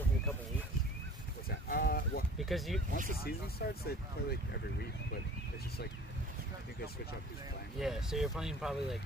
Every couple weeks. What's that? Uh, well, Because you, once the season starts, they play like every week, but it's just like I think they switch up who's playing. yeah. So you're playing probably like.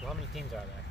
Well, how many teams are there?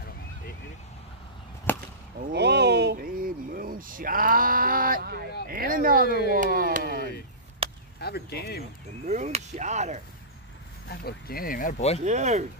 I don't know, eight maybe. Oh, oh! big moon shot. And another one. Have a game. The moonshotter. Have a game, that boy. Dude.